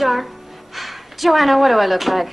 refill this marmalade jar? Joanna, what do I look like?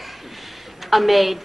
A maid.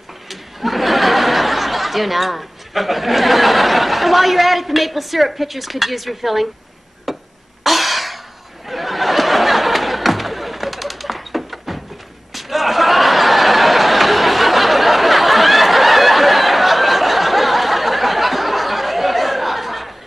Do not. And while you're at it, the maple syrup pitchers could use refilling.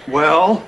Well,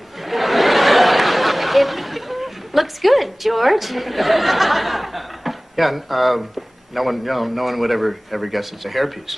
It looks good, George. Yeah, um, no one, you know, no one would ever, ever guess it's a hairpiece.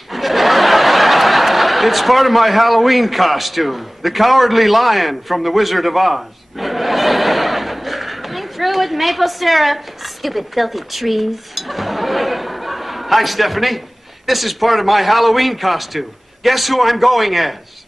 it's part of my Halloween costume. The Cowardly Lion from The Wizard of Oz. Coming through with maple syrup. Stupid, filthy trees. Hi, Stephanie. This is part of my Halloween costume. Guess who I'm going as?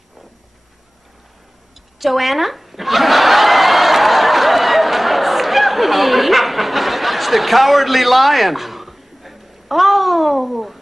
Joanna? Stephanie! It's the Cowardly Lion. Oh.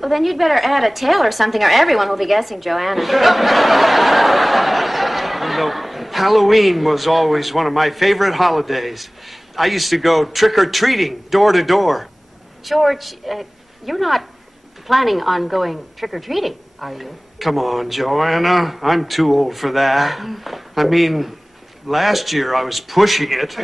Well, then you'd better add a tail or something, or everyone will be guessing Joanna. You know, Halloween was always one of my favorite holidays. I used to go trick or treating, door to door. George, uh, you're not planning on going trick or treating, are you? Come on, Joanna. I'm too old for that. I mean, last year I was pushing it.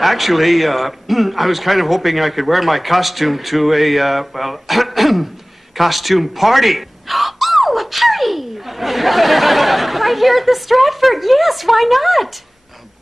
Actually, uh, I was kind of hoping I could wear my costume to a, uh, well, costume party. Oh, a party! right here at the Stratford. Yes, why not?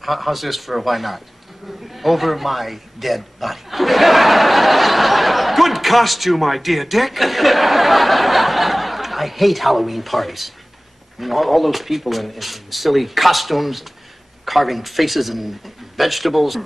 How, how's this for a why not? Over my dead body. Good costume idea, Dick. I hate Halloween parties. I mean, all, all those people in, in silly costumes, carving faces and vegetables.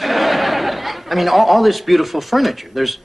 I mean, all, all this beautiful furniture. There's,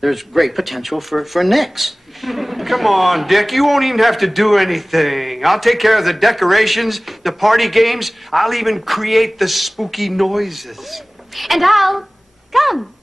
there's great potential for, for nicks. Come on, Dick. You won't even have to do anything. I'll take care of the decorations, the party games. I'll even create the spooky noises. And I'll come.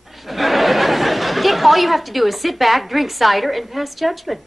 Dick, all you have to do is sit back, drink cider, and pass judgment.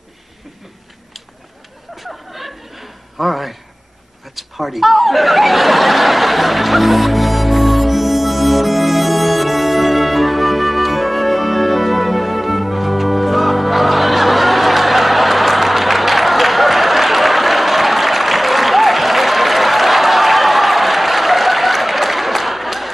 All right, let's party.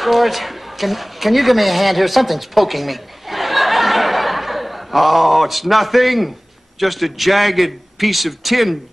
George, can, can you give me a hand here? Something's poking me. Oh, it's nothing. Just a jagged piece of tin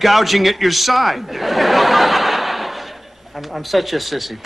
gouging at your side. I'm, I'm such a sissy.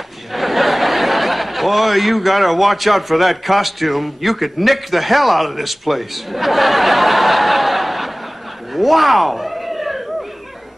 Boy, you gotta watch out for that costume. You could nick the hell out of this place. Wow!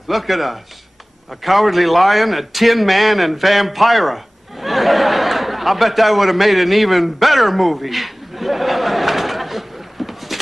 Look at us. A cowardly lion, a tin man, and vampira. I bet that would have made an even better movie.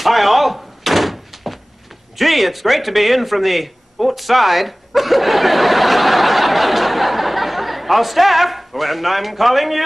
Hi, all. Gee, it's great to be in from the outside. I'll staff when I'm calling you.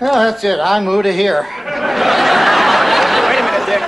Well, that's it. I moved to here. Wait a minute, Dick.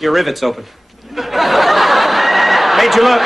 Your rivet's open. Made you look.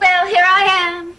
Well, here I am.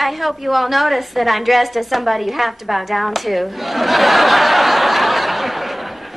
I hope you all notice that I'm dressed as somebody you have to bow down to.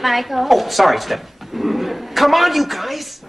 Michael? Oh, sorry, Step. Come on, you guys.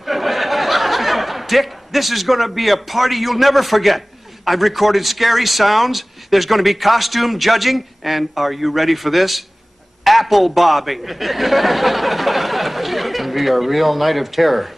Dick, this is gonna be a party you'll never forget. I've recorded scary sounds. There's gonna be costume judging, and are you ready for this? Apple bobbing. It's gonna be a real night of terror.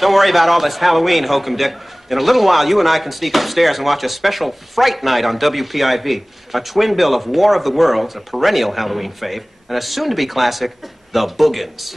Don't worry about all this Halloween hokum, Dick. In a little while, you and I can sneak upstairs and watch a special Fright Night on WPIV. A twin bill of War of the Worlds, a perennial Halloween fave, and a soon-to-be classic, The Boogans.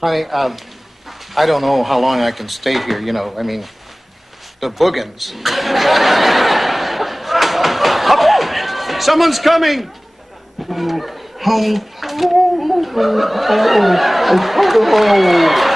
Honey, um, I don't know how long I can stay here, you know. I mean, the boogans. Someone's coming. Wow,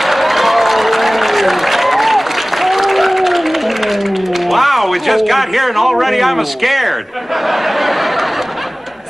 we just got oh. here and already I'm oh. scared.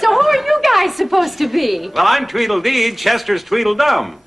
So who are you guys? Supposed to be? Well, I'm Tweedledee, Chester's Tweedledum.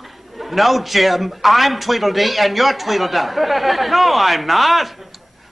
No, Jim. I'm Tweedledee and you're Tweedledum. No, I'm not.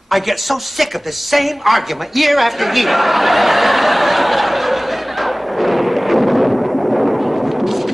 I get so sick of this same argument year after year.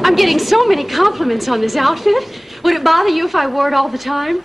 I'm getting so many compliments on this outfit. Would it bother you if I wore it all the time?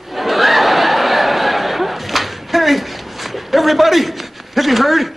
Hey, everybody, have you heard?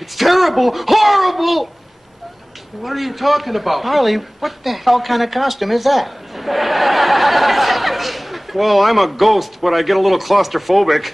It's terrible, horrible. What are you talking about? Harley, what the hell kind of costume is that? Well, I'm a ghost, but I get a little claustrophobic.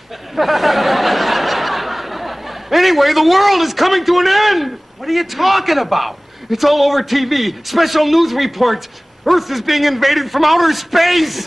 anyway, the world is coming to an end. What are you talking about? It's all over TV. Special news reports. Earth is being invaded from outer space.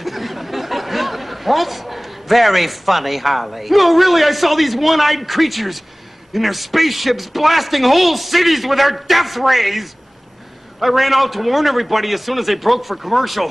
What? Very funny, Harley. No, really, I saw these one-eyed creatures in their spaceships blasting whole cities with their death rays. I ran out to warn everybody as soon as they broke for commercial.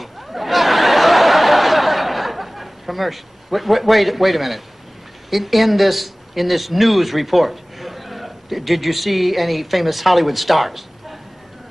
Commercial. Wait, wait, wait, wait a minute. In, in this in this news report, d- did you see any famous Hollywood stars?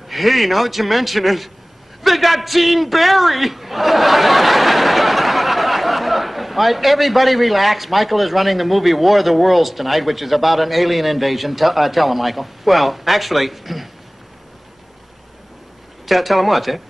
Hey, now that you mention it, they got Gene Barry. All right, everybody relax. Michael is running the movie War of the Worlds tonight, which is about an alien invasion. Tell, uh, tell him, Michael. Well, actually, tell, tell him what, Dick?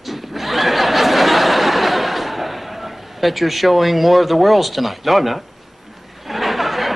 That you're showing War of the Worlds tonight. No, I'm not.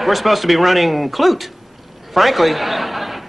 We're supposed to be running Klute. Frankly,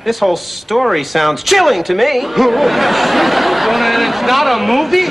this whole story sounds chilling to me. It's not a movie?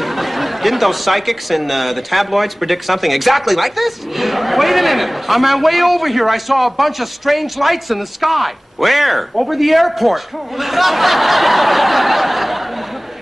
Didn't those psychics in uh, the tabloids predict something exactly like this? Wait a minute. On my way over here, I saw a bunch of strange lights in the sky. Where? Over the airport.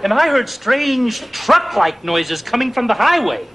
And I heard strange truck like noises coming from the highway.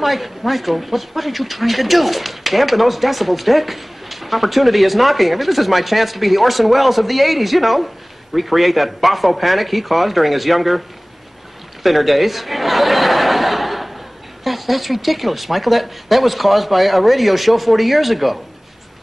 Mike, Michael, what, what are you trying to do? Dampen those decibels, Dick. Opportunity is knocking. I mean, this is my chance to be the Orson Welles of the 80s, you know. Recreate that boffo panic he caused during his younger, thinner days. That's, that's ridiculous, Michael. That, that was caused by a radio show 40 years ago.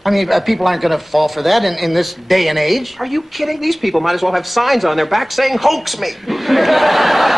I mean, uh, people aren't going to fall for that in, in this day and age. Are you kidding? These people might as well have signs on their back saying, hoax me.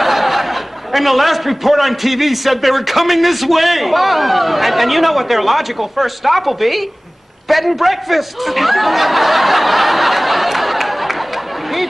And the last report on TV said they were coming this way. And, and you know what their logical first stop will be? Bed and breakfast.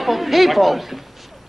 People, people.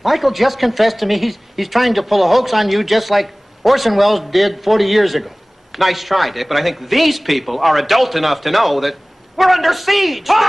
Michael just confessed to me he's, he's trying to pull a hoax on you just like Orson Welles did 40 years ago. nice try, Dick, but I think these people are adult enough to know that we're under siege.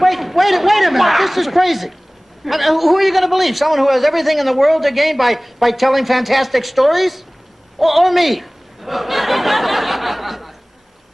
Wait, wait, wait a minute. This is crazy. I mean, who are you going to believe? Someone who has everything in the world to gain by, by telling fantastic stories? Or, or me?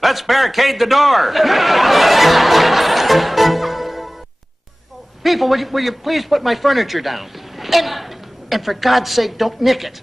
Let's barricade the door. People, will you, will you please put my furniture down? And, and for God's sake, don't nick it.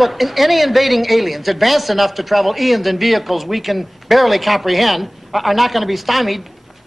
Look, in, any invading aliens advanced enough to travel eons in vehicles we can barely comprehend are, not going to be stymied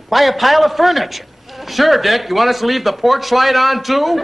by a pile of furniture. Sure, Dick. You want us to leave the porch light on, too? Okay,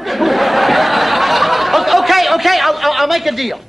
okay, I'll, I'll, I'll make a deal.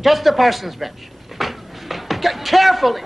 Just the parson's bench. C- carefully.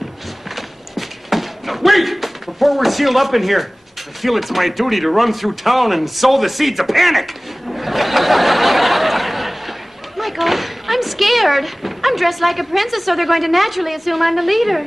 Wait! Before we're sealed up in here, I feel it's my duty to run through town and sow the seeds of panic. Michael, I'm scared. I'm dressed like a princess, so they're going to naturally assume I'm the leader.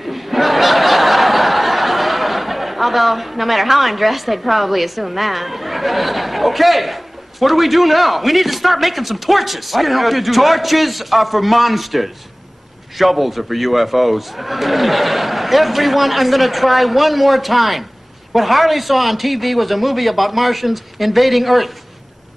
Although, no matter how I'm dressed, they'd probably assume that. Okay. What do we do now? We need to start making some torches. I can help you do that. Torches are for monsters. Shovels are for UFOs. Everyone, I'm going to try one more time. What Harley saw on TV was a movie about Martians invading Earth.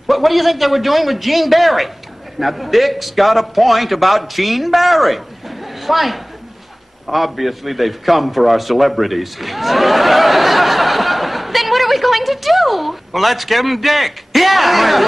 What, what do you think they were doing with Gene Barry? Now, Dick's got a point about Gene Barry. Fine. Obviously, they've come for our celebrities. Then what are we going to do? Well, let's give him Dick. Yeah!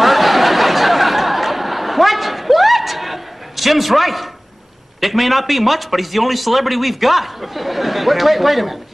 what? What? Jim's right. Dick may not be much, but he's the only celebrity we've got. Wait, wait, wait a minute.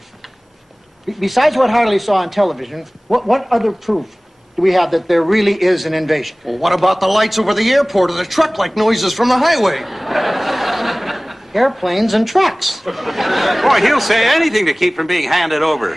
Be- Besides what Harley saw on television, what, what other proof do we have that there really is an invasion? Well, what about the lights over the airport or the truck like noises from the highway? airplanes and trucks. Boy, he'll say anything to keep from being handed over.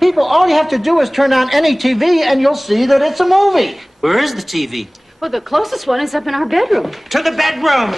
People, all you have to do is turn on any TV and you'll see that it's a movie. Where is the TV? Well, the closest one is up in our bedroom. To the bedroom.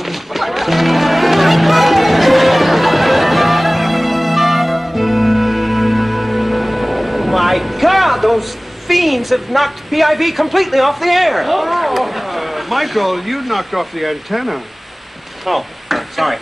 My God, those fiends have knocked PIV completely off the air. Uh, Michael, you knocked off the antenna. Oh, sorry.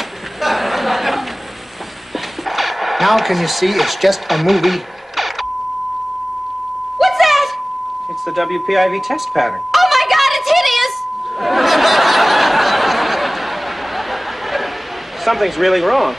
Now can you see it's just a movie? What's that? It's the WPIV test pattern. Oh my God, it's hideous! Something's really wrong.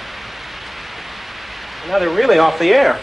Now they're really off the air.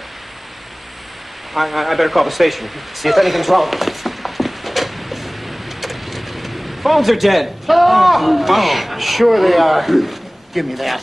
I, I, I better call the station, see if anything's wrong. Phones are dead. Oh, sure they are. Give me that.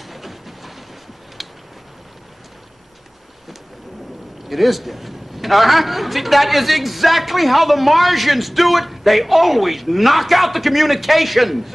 It is dead. Uh-huh. See, that is exactly how the Martians do it. They always knock out the communications.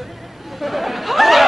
Oh,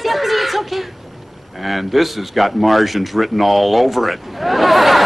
Stephanie, it's okay. And this has got Martians written all over it.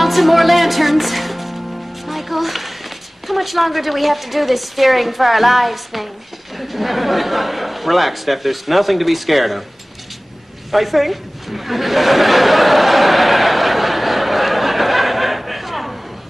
We found some more lanterns. Michael, how much longer do we have to do this fearing for our lives thing? Relax, Steph. There's nothing to be scared of. I think.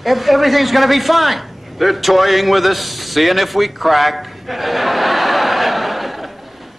Everything's going to be fine. They're toying with us, seeing if we crack.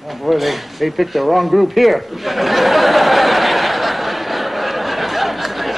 Oh, boy, they, they picked the wrong group here.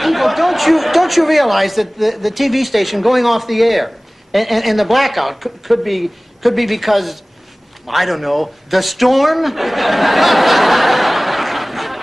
People, don't you don't you realize that the, the TV station going off the air and, and, and the blackout could, could be could be because I don't know the storm.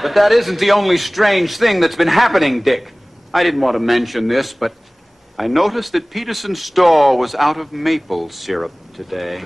But that isn't the only strange thing that's been happening, Dick. I didn't want to mention this, but I noticed that Peterson's store was out of maple syrup today.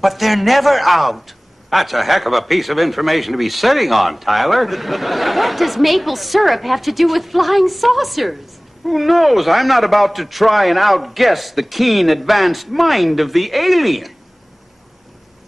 But they're never out. That's a heck of a piece of information to be sitting on, Tyler. What does maple syrup have to do with flying saucers? Who knows? I'm not about to try and outguess the keen, advanced mind of the alien.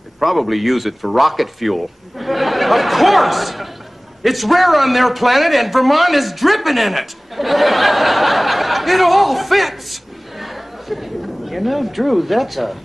They probably use it for rocket fuel. Of course! It's rare on their planet, and Vermont is dripping in it. It all fits. You know, Drew, that's a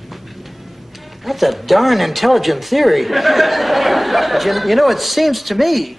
that's a darn intelligent theory. But you, you know, it seems to me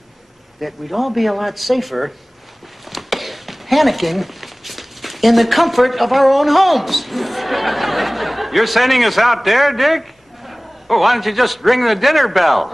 that we'd all be a lot safer panicking in the comfort of our own homes. You're sending us out there, Dick? Well, why don't you just ring the dinner bell?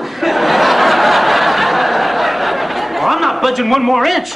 Well, I'm not budging one more inch.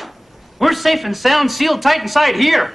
We're safe and sound, sealed tight inside here.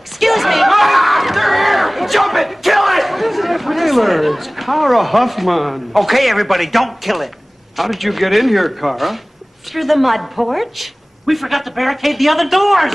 Excuse me. Ah, they're here! Jump it! Kill it! Taylor, it's Kara Huffman. Okay, everybody, don't kill it. How did you get in here, Kara? Through the mud porch? We forgot to barricade the other doors.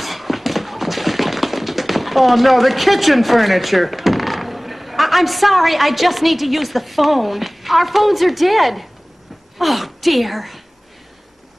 Oh no, the kitchen furniture. I- I'm sorry, I just need to use the phone. Our phones are dead. Oh, dear.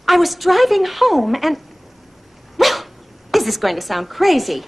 I was driving home and. Well, this is going to sound crazy.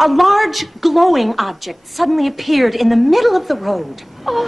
A large glowing object suddenly appeared in the middle of the road. Oh.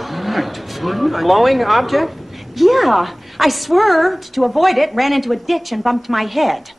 Glowing object? Yeah, I swerved to avoid it, ran into a ditch, and bumped my head.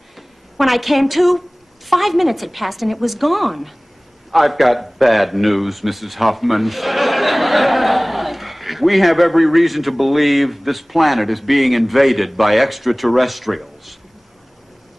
When I came to, five minutes had passed and it was gone. I've got bad news, Mrs. Huffman. We have every reason to believe this planet is being invaded by extraterrestrials.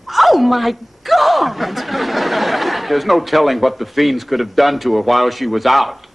Oh, my God! There's no telling what the fiends could have done to her while she was out.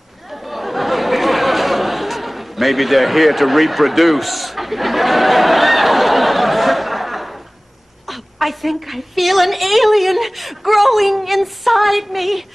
Maybe they're here to reproduce. I think I feel an alien growing inside me.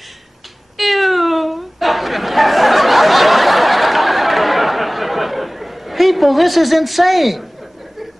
Ew. People, this is insane.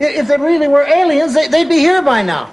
If they really were aliens, they, they'd be here by now.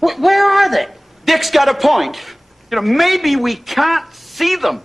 Where are they? Dick's got a point. You know, maybe we can't see them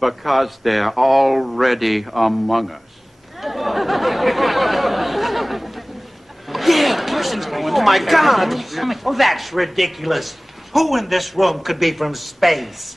because they're already among us. Yeah, persons. Oh my God! Oh, that's ridiculous. Who in this room could be from space?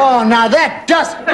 Oh, now that does it. It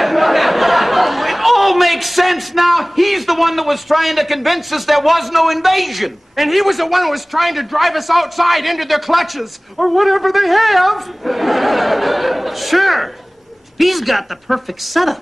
all makes sense now. He's the one that was trying to convince us there was no invasion. And he was the one who was trying to drive us outside into their clutches, or whatever they have. Sure. He's got the perfect setup.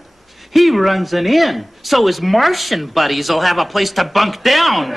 He runs an inn, so his Martian buddies will have a place to bunk down.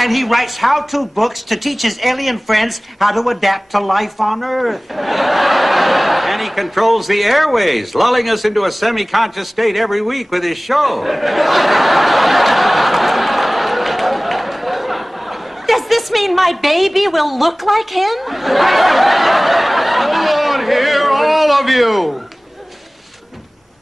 And he writes how-to books to teach his alien friends how to adapt to life on Earth. And he controls the airways, lulling us into a semi-conscious state every week with his show. Does this mean my baby will look like him? Hold on here, all of you.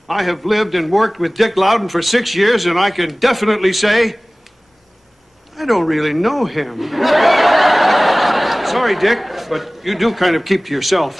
I have lived and worked with Dick Loudon for six years, and I can definitely say I don't really know him. Sorry, Dick, but you do kind of keep to yourself.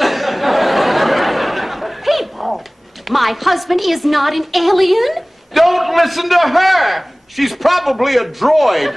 People, my husband is not an alien. Don't listen to her. She's probably a droid.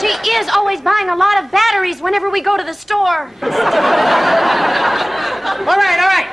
She is always buying a lot of batteries whenever we go to the store. All right, all right.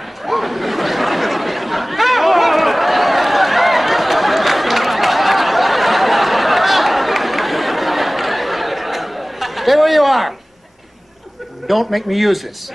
Stay where you are. Don't make me use this.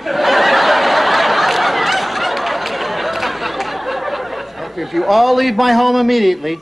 If you all leave my home immediately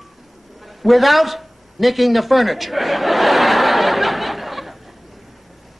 without nicking the furniture,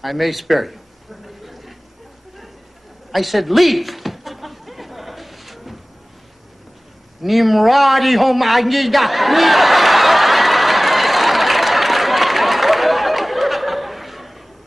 I may spare you. I said leave. Nimrodi home.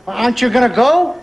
Aren't you gonna go?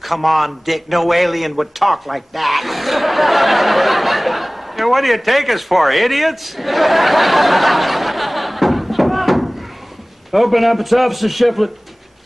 Come on, Dick. No alien would talk like that. Yeah, what do you take us for, idiots? Open up, it's Officer Shiflett.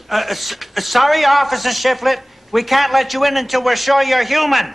Uh, s- sorry, Officer Shiflett. We can't let you in until we're sure you're human.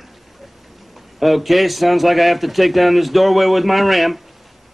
Okay, sounds like I have to take down this doorway with my ramp.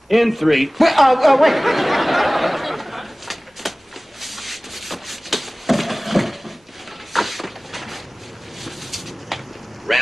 In three. Wait, uh, uh, wait.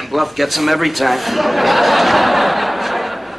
Ram Bluff gets him every time.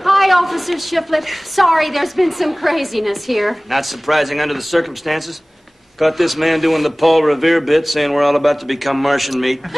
Hi, Officer Shiflett. Sorry, there's been some craziness here. Not surprising under the circumstances. Caught this man doing the Paul Revere bit, saying we're all about to become Martian meat. Boy,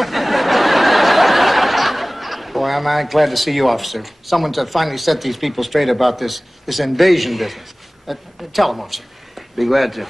I'm, I'm glad to see you, officer. Someone to finally set these people straight about this, this invasion business. Uh, tell them, officer. Be glad to.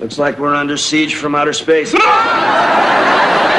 Looks like we're under siege from outer space.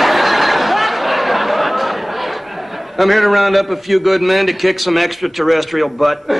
I'm here to round up a few good men to kick some extraterrestrial butt. You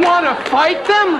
want to fight them?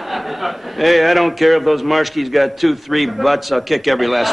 Hey, I don't care if those Marshkis got two, three butts. I'll kick every last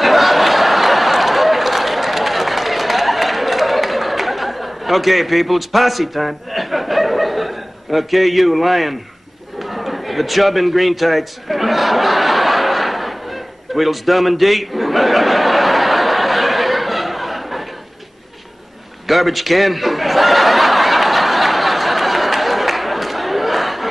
one. Okay, people, it's posse time. Okay, you, Lion. The chub in green tights. Tweedle's dumb and deep. Garbage can.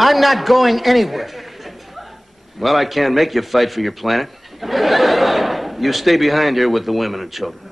I'm not going anywhere. Well, I can't make you fight for your planet. You stay behind here with the women and children.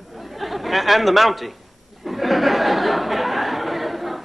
And the Mountie.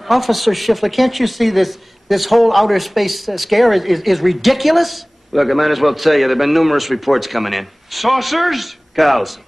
Officer Schiffler, can't you see this, this whole outer space uh, scare is, is, is ridiculous? Look, I might as well tell you, there have been numerous reports coming in. Saucers? Cows.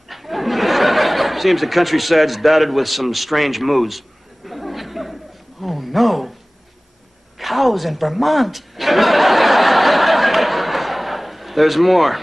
Seems the countryside's dotted with some strange moos. Oh, no. Cows in Vermont. There's more.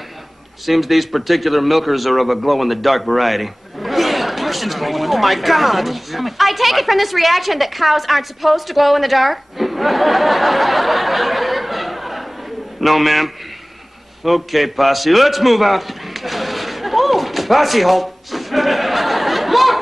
Seems these particular milkers are of a glow-in-the-dark variety. Oh, my God. I take it from this reaction that cows aren't supposed to glow in the dark. No, ma'am. Okay, posse, let's move out. Posse, halt. look!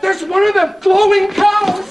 There's one of them glowing cows.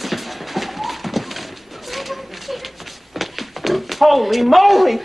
Holy moly!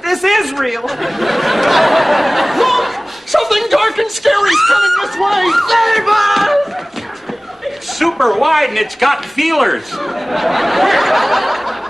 This is real. Look! Something dark and scary's coming this way. Save us! Super wide and it's got feelers.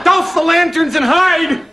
Douse the lanterns and hide.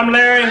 I'm Larry.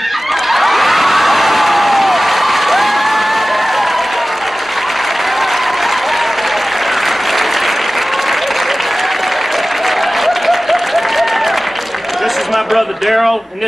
This is my brother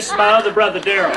Darryl, this my other brother Darryl.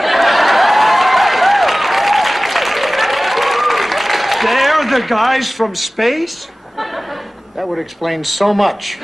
They're the guys from space? That would explain so much.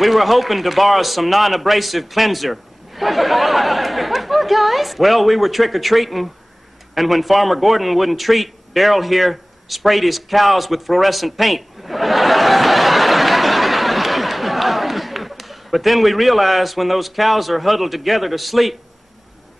We were hoping to borrow some non-abrasive cleanser. What for, guys? Well, we were trick-or-treating, and when Farmer Gordon wouldn't treat, Darryl here sprayed his cows with fluorescent paint. but then we realized when those cows are huddled together to sleep,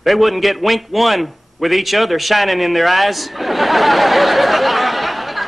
they wouldn't get wink one with each other shining in their eyes.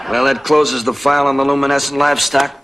Well, that closes the file on the luminescent livestock.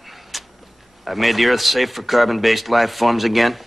I've made the Earth safe for carbon-based life forms again.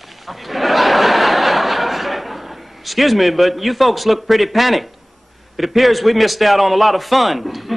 Excuse me, but you folks look pretty panicked. It appears we missed out on a lot of fun.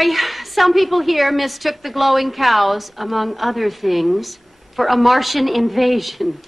Well, Larry, some people here mistook the glowing cows, among other things, for a Martian invasion.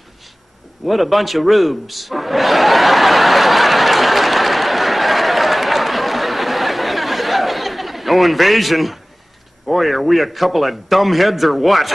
What a bunch of rubes. No invasion. Boy, are we a couple of dumbheads or what?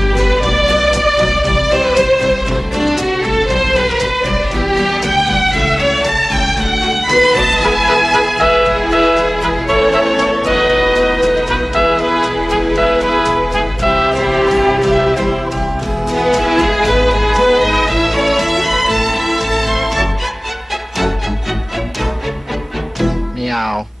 Meow.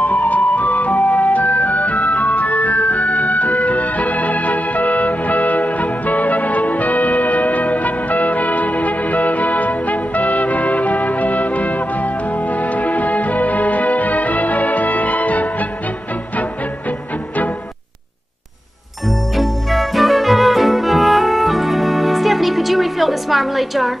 Jar?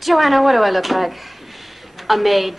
Joanna, what do I look like? A maid.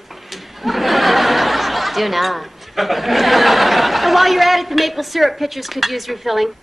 Do not. And while you're at it, the maple syrup pitchers could use refilling.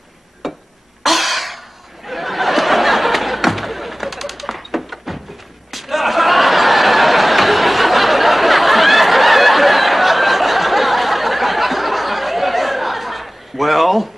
Well,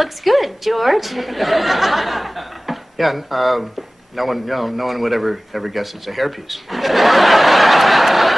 looks good, George. Yeah, um, no one, no, no one would ever, ever guess it's a hairpiece.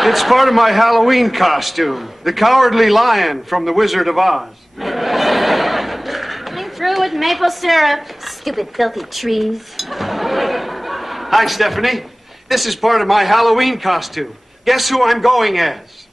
it's part of my Halloween costume. The Cowardly Lion from The Wizard of Oz. Coming through with maple syrup. Stupid, filthy trees. Hi, Stephanie. This is part of my Halloween costume. Guess who I'm going as?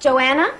Joanna?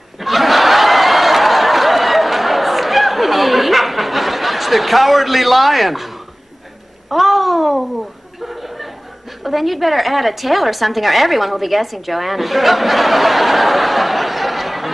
Stephanie! It's the Cowardly Lion. Oh. Well, then you'd better add a tail or something, or everyone will be guessing Joanna. You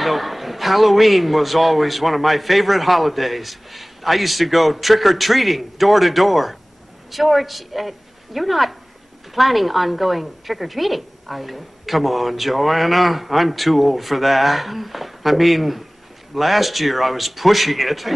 know, Halloween was always one of my favorite holidays. I used to go trick or treating, door to door. George, uh, you're not planning on going trick or treating, are you? Come on, Joanna. I'm too old for that. I mean, last year I was pushing it.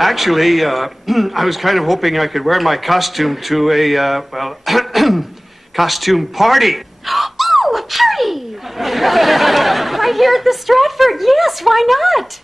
Actually, uh, I was kind of hoping I could wear my costume to a, uh, well, costume party. Oh, a party! right here at the Stratford. Yes, why not?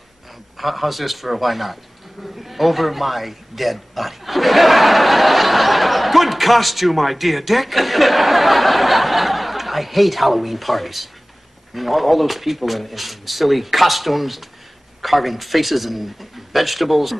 How, how's this for a why not? Over my dead body. Good costume idea, Dick. I hate Halloween parties. I mean, all, all those people in, in, in silly costumes, carving faces and vegetables.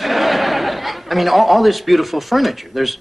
I mean, all, all this beautiful furniture. There's,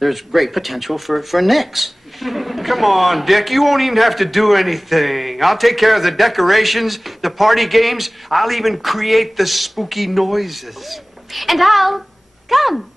there's great potential for, for nicks. Come on, Dick. You won't even have to do anything. I'll take care of the decorations, the party games. I'll even create the spooky noises. And I'll come.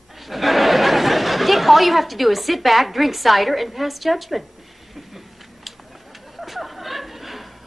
Dick, all you have to do is sit back, drink cider, and pass judgment.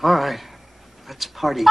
All right, let's party.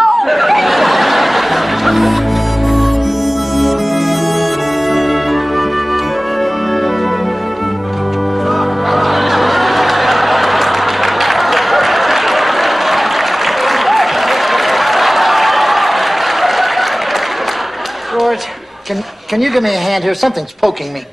George, can, can you give me a hand here? Something's poking me.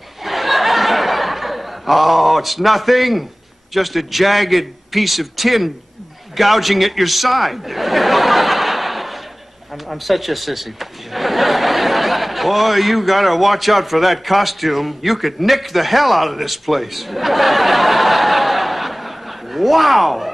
Oh, it's nothing. Just a jagged piece of tin gouging at your side. I'm, I'm such a sissy. Boy, you gotta watch out for that costume. You could nick the hell out of this place. Wow!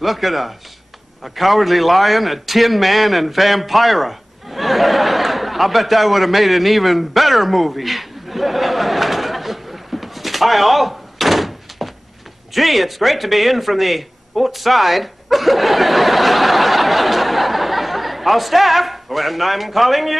Look at us. A cowardly lion, a tin man, and Vampira. I bet that would have made an even better movie. Hi, all. Gee, it's great to be in from the outside. I'll staff when I'm calling you.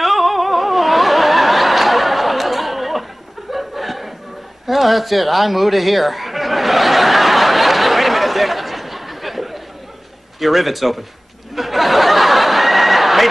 Well, that's it. I moved to here. Wait a minute, Dick. Your rivet's open. Made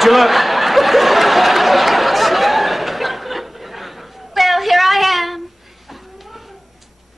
you look. Well, here I am.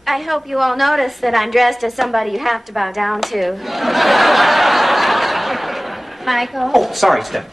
I hope you all notice that I'm dressed as somebody you have to bow down to. Michael? Oh, sorry, Steph.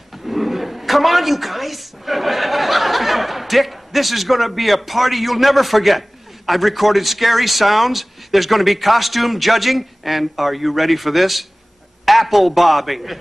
Come on, you guys. Dick, this is gonna be a party you'll never forget. I've recorded scary sounds. There's gonna be costume judging, and are you ready for this? Apple bobbing. It's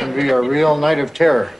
gonna be a real night of terror.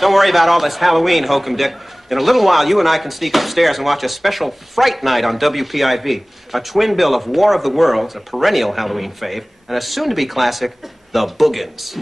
Don't worry about all this Halloween hokum, Dick. In a little while, you and I can sneak upstairs and watch a special Fright Night on WPIV. A twin bill of War of the Worlds, a perennial Halloween fave, and a soon-to-be classic, The Boogans.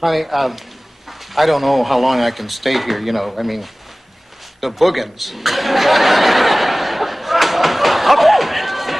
Honey, um, I don't know how long I can stay here, you know. I mean, the boogans.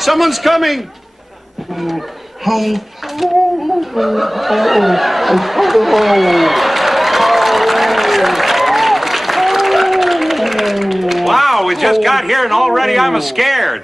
Someone's coming. Wow, we just got here and already I'm oh. scared.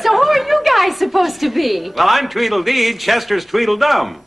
So who are you guys supposed to be? Well, I'm Tweedledee, Chester's Tweedledum.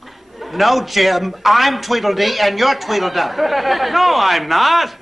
No, Jim, I'm Tweedledee and you're Tweedledum. No, I'm not.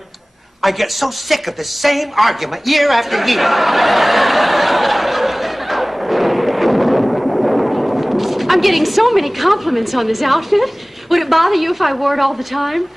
I get so sick of the same argument year after year. I'm getting so many compliments on this outfit. Would it bother you if I wore it all the time?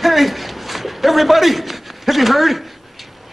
Hey, everybody, have you heard?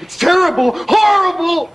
It's terrible, horrible.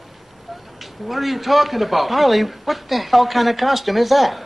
What are you talking about? Harley, what the hell kind of costume is that?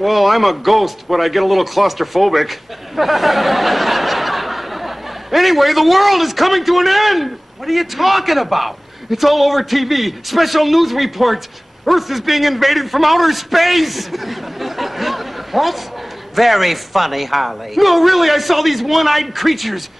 Well, I'm a ghost, but I get a little claustrophobic. anyway, the world is coming to an end. What are you talking about? It's all over TV. Special news reports. Earth is being invaded from outer space. What? Very funny, Harley. No, really, I saw these one-eyed creatures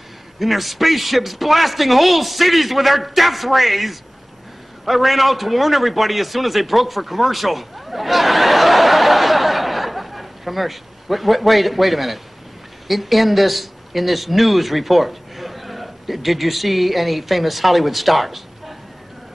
in their spaceships blasting whole cities with their death rays. I ran out to warn everybody as soon as they broke for commercial. Commercial. Wait, wait, wait, wait a minute. In, in this in this news report, d- did you see any famous Hollywood stars?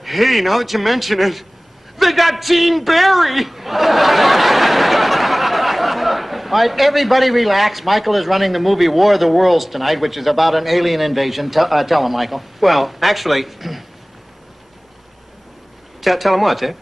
Hey, now that you mention it, they got Gene Barry. All right, everybody relax. Michael is running the movie War of the Worlds tonight, which is about an alien invasion. Tell, uh, tell him, Michael. Well, actually, tell, tell him what, Dick?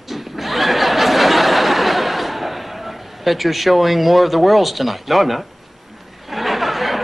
That you're showing War of the Worlds tonight. No, I'm not.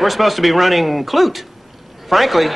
We're supposed to be running Klute. Frankly,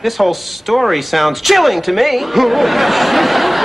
this whole story sounds chilling to me.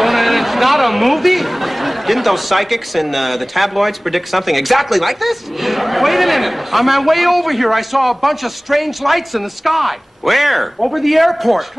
It's not a movie? Didn't those psychics in uh, the tabloids predict something exactly like this? Wait a minute. On my way over here, I saw a bunch of strange lights in the sky. Where? Over the airport.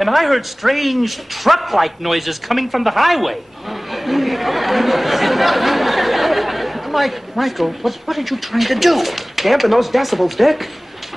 and I heard strange truck-like noises coming from the highway. Mike, Michael, what, what are you trying to do? Dampen those decibels, Dick.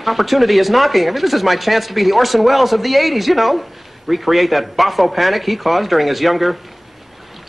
Opportunity is knocking. I mean, this is my chance to be the Orson Welles of the 80s, you know. Recreate that boffo panic he caused during his younger,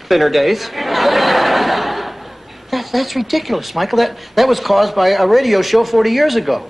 thinner days. That's, that's ridiculous, Michael. That, that was caused by a radio show 40 years ago.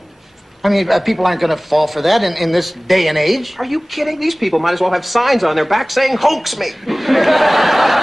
I mean, uh, people aren't going to fall for that in, in this day and age. Are you kidding? These people might as well have signs on their back saying, hoax me.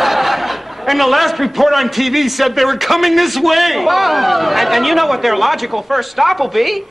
And the last report on TV said they were coming this way. And, and you know what their logical first stop will be?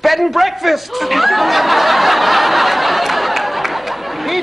Bed and breakfast.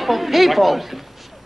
People, people.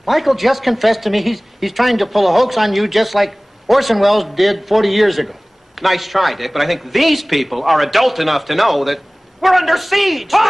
Michael just confessed to me he's, he's trying to pull a hoax on you just like Orson Welles did 40 years ago. Nice try, Dick, but I think these people are adult enough to know that we're under siege.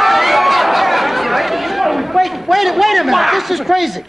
Wait, wait, wait a minute. This is crazy.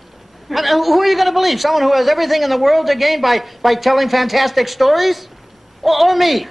I mean, who are you going to believe? Someone who has everything in the world to gain by, by telling fantastic stories? Or, or me?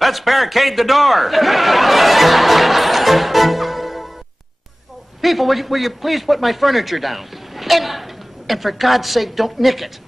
Let's barricade the door. People, will you, will you please put my furniture down? And, and for God's sake, don't nick it.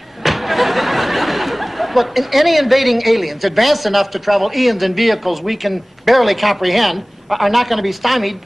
Look, in- any invading aliens advanced enough to travel eons in vehicles we can barely comprehend are not going to be stymied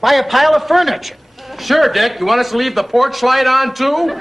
by a pile of furniture. Sure, Dick. You want us to leave the porch light on, too? Okay,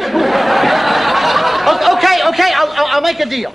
okay, I'll, I'll, make a deal.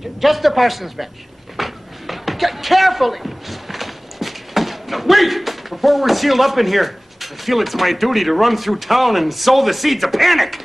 J- just the parson's bench. C- carefully. Wait! Before we're sealed up in here, I feel it's my duty to run through town and sow the seeds of panic.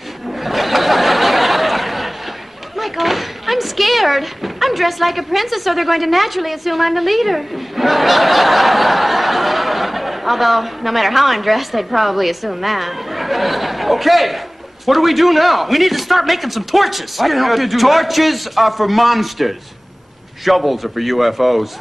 Michael, I'm scared. I'm dressed like a princess, so they're going to naturally assume I'm the leader. Although, no matter how I'm dressed, they'd probably assume that. Okay, what do we do now? We need to start making some torches. I can help you do Torches are for monsters. Shovels are for UFOs.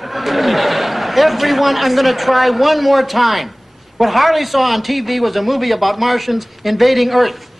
Everyone, I'm going to try one more time. What Harley saw on TV was a movie about Martians invading Earth.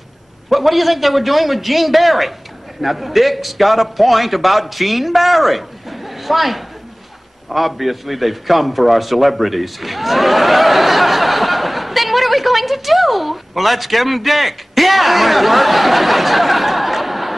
What, what do you think they were doing with Gene Barry? Now, Dick's got a point about Gene Barry. Fine. Obviously, they've come for our celebrities. Then what are we going to do? Well, let's give him Dick. Yeah!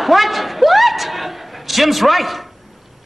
what? What? Jim's right.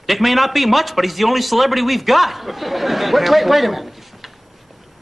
Dick may not be much, but he's the only celebrity we've got. Wait, wait, wait a minute.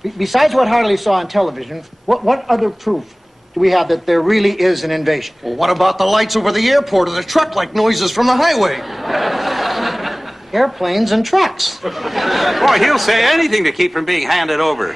Be- besides what Harley saw on television, what, what other proof do we have that there really is an invasion? Well, what about the lights over the airport and the truck-like noises from the highway? Airplanes and trucks. Boy, he'll say anything to keep from being handed over.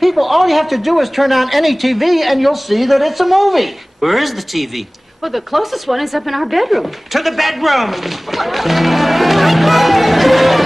People, all you have to do is turn on any TV and you'll see that it's a movie. Where is the TV? Well, the closest one is up in our bedroom. To the bedroom.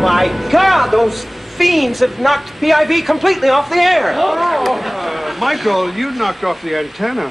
My God, those fiends have knocked PIV completely off the air. Uh, Michael, you knocked off the antenna.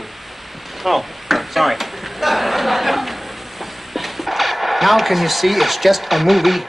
Oh, sorry. Now can you see it's just a movie?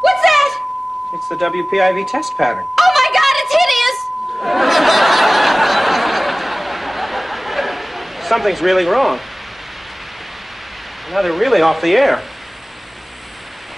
What's that? It's the WPIV test pattern. Oh my God, it's hideous! Something's really wrong. Now they're really off the air.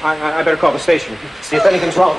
I, I, I better call the station, see if anything's wrong.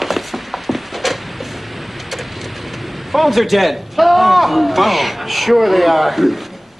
Phones are dead. Oh, sure they are.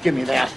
Give me that.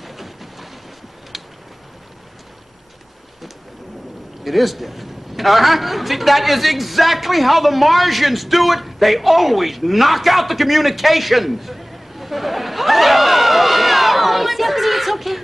It is dead. Uh-huh. See, that is exactly how the Martians do it. They always knock out the communications. Oh, it's it's okay.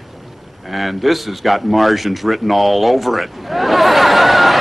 And this has got Martians written all over it.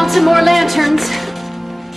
We found some more lanterns.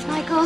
Michael,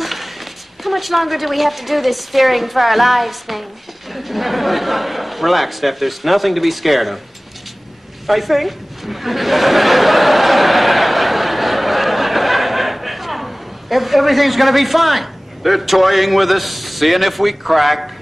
how much longer do we have to do this fearing for our lives thing? Relax, Steph. There's nothing to be scared of. I think. Everything's going to be fine. They're toying with us, seeing if we crack.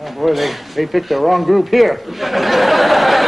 Oh, boy, they, they picked the wrong group here.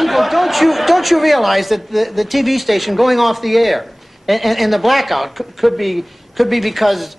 People, don't you, don't you realize that the, the TV station going off the air and, and, and the blackout could, could, be, could be because,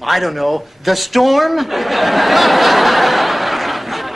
I don't know, the storm?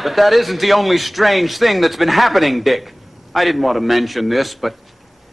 But that isn't the only strange thing that's been happening, Dick. I didn't want to mention this, but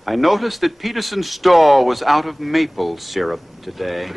I noticed that Peterson's store was out of maple syrup today.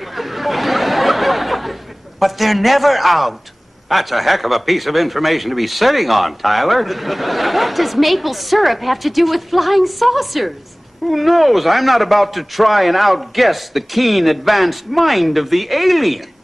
But they're never out. That's a heck of a piece of information to be sitting on, Tyler. What does maple syrup have to do with flying saucers? Who knows? I'm not about to try and outguess the keen, advanced mind of the alien.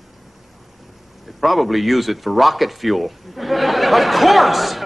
They probably use it for rocket fuel. Of course!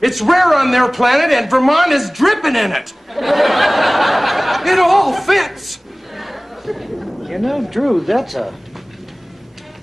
It's rare on their planet, and Vermont is dripping in it. It all fits. You know, Drew, that's a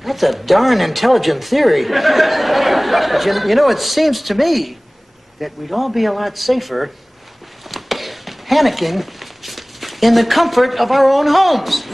that's a darn intelligent theory. But you, you know, it seems to me that we'd all be a lot safer panicking in the comfort of our own homes.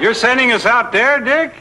You're sending us out there, Dick?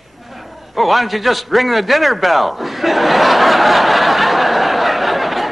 Well, why don't you just ring the dinner bell?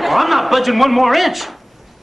Well, I'm not budging one more inch.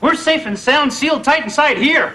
We're safe and sound, sealed tight inside here.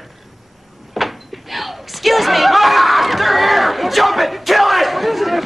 Excuse me. Ah, they're here! Jump it! Kill it!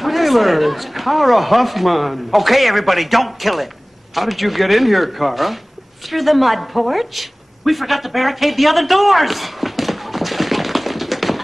Taylor, it's Kara Huffman. Okay, everybody, don't kill it. How did you get in here, Kara? Through the mud porch. We forgot to barricade the other doors.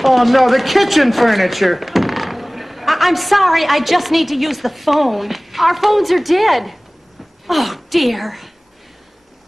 Oh no, the kitchen furniture. I- I'm sorry, I just need to use the phone. Our phones are dead. Oh, dear.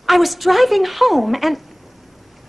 I was driving home and.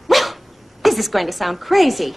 Well, this is going to sound crazy.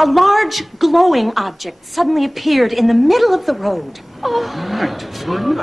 A large glowing object suddenly appeared in the middle of the road. Oh.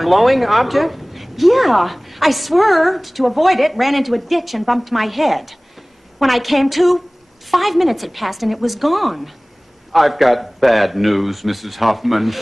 Glowing object? Yeah, I swerved to avoid it, ran into a ditch, and bumped my head. When I came to, five minutes had passed and it was gone. I've got bad news, Mrs. Huffman.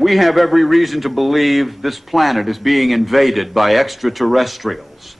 We have every reason to believe this planet is being invaded by extraterrestrials.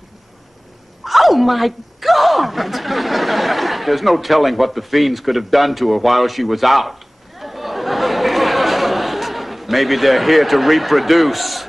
Oh, my God! There's no telling what the fiends could have done to her while she was out. Maybe they're here to reproduce.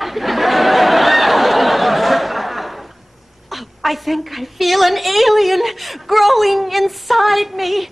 I think I feel an alien growing inside me.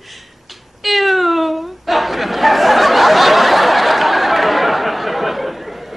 Ew.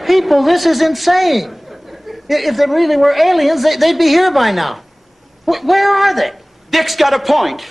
People, this is insane. If they really were aliens, they, they'd be here by now. Where are they? Dick's got a point.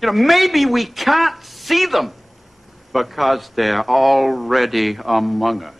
You know, maybe we can't see them because they're already among us.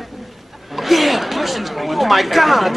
Yeah, Parsons. Oh, my God.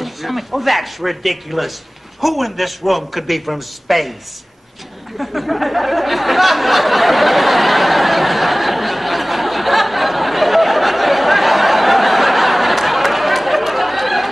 Oh, that's ridiculous. Who in this room could be from space?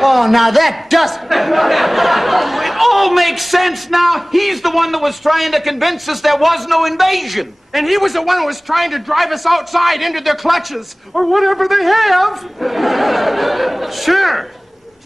Oh, now that doesn't. It all makes sense now. He's the one that was trying to convince us there was no invasion. And he was the one who was trying to drive us outside into their clutches, or whatever they have. Sure.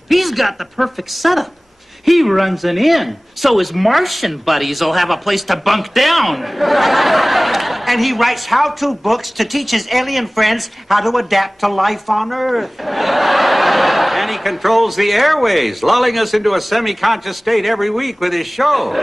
He's got the perfect setup. He runs an inn, so his Martian buddies will have a place to bunk down. and he writes how-to books to teach his alien friends how to adapt to life on Earth. And he controls the airways, lulling us into a semi conscious state every week with his show.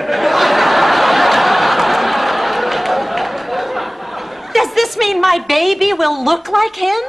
Does this mean my baby will look like him?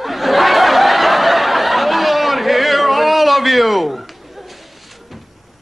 Hold on here, all of you.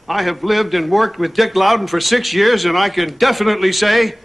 I have lived and worked with Dick Loudon for six years, and I can definitely say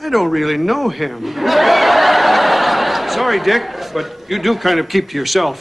I don't really know him. Sorry, Dick, but you do kind of keep to yourself.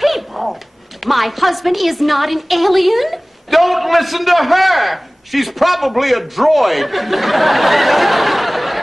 People, my husband is not an alien. Don't listen to her. She's probably a droid.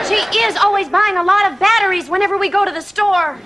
She is always buying a lot of batteries whenever we go to the store.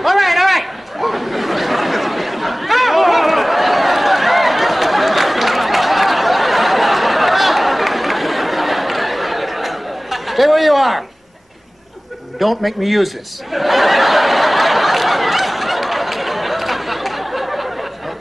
All right, all right. Stay where you are. Don't make me use this.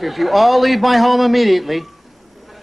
If you all leave my home immediately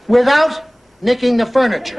without nicking the furniture,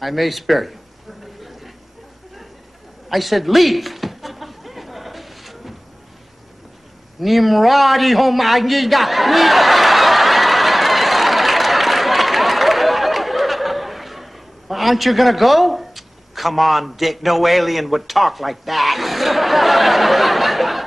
I may spare you. I said leave. Nimrodi home. Aren't you gonna go? come on, Dick. No alien would talk like that.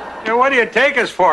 And what do you take us for?